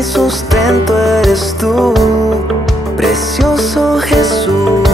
mi sustento eres tú, precioso Jesús.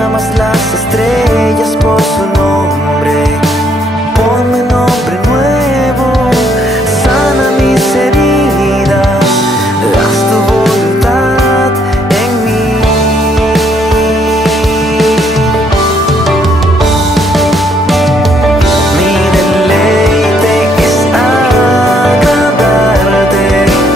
time I